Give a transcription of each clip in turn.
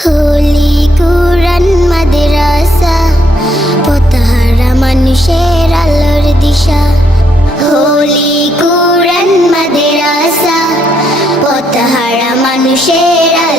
হোলি কুরান মাদ্রাসা পতাহারা মানুষের আলোর দিশা হোলি কুরান মাদ্রাসা পতাহারা মানুষের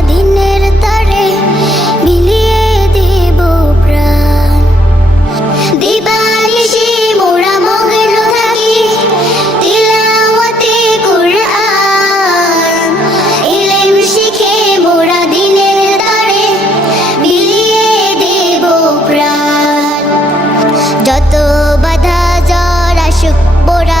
আসুক বোরা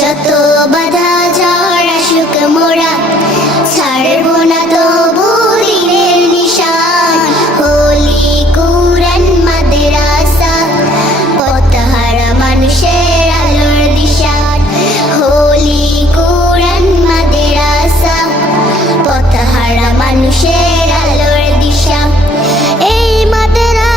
যত